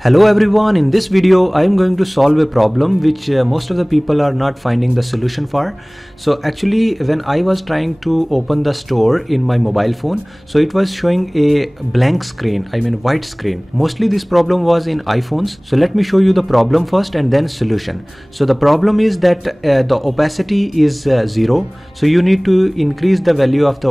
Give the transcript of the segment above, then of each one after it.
Hello everyone, in this video I am going to solve a problem which uh, most of the people are not finding the solution for. So actually when I was trying to open the store in my mobile phone, so it was showing a blank screen, I mean white screen. Mostly this problem was in iPhones. So let me show you the problem first and then solution. So the problem is that uh, the opacity is uh, 0. So you need to increase the value of the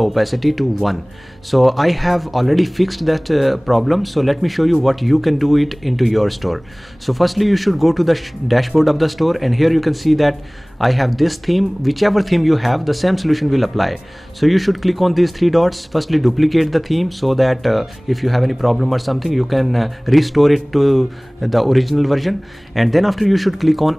opacity to 1. So I have already fixed that uh, problem. So let me show you what you can do it in into your store. So firstly you should go to the dashboard of the store and here you can see that I have this theme. Whichever theme you have the same solution will apply. So you should click on these three dots. Firstly duplicate the theme so that uh, if you have any problem or something you can uh, restore it to the original version. And then after you should click on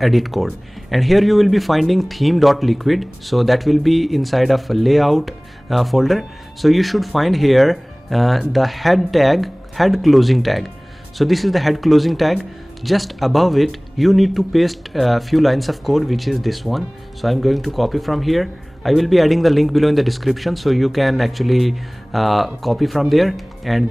edit code. And here you will be finding theme.liquid so that will be inside of a layout uh, folder. So you should find here uh, the head tag head closing tag so this is the head closing tag. Just above it you need to paste a few lines of code which is this one. So i'm going to copy from here. I will be adding the link below in the description so you can actually uh, copy from there. And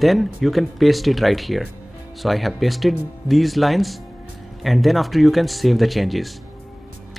then you can paste it right here. So i have pasted these lines and then after you can save the changes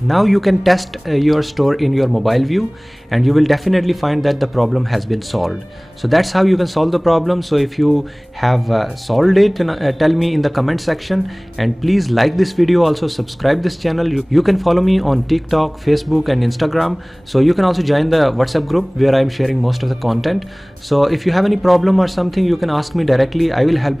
now you can test uh, your store in your mobile view and you will definitely find that the problem has been solved. So that's how you can solve the problem. So if you have uh, solved it uh, tell me in the comment section and please like this video. Also subscribe this channel. You, you can follow me on tiktok facebook and instagram. So you can also join the whatsapp group where i'm sharing most of the content. So if you have any problem or something you can ask me directly. I will help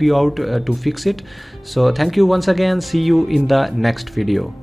you out uh, to fix it. So thank you once again. See you in the next video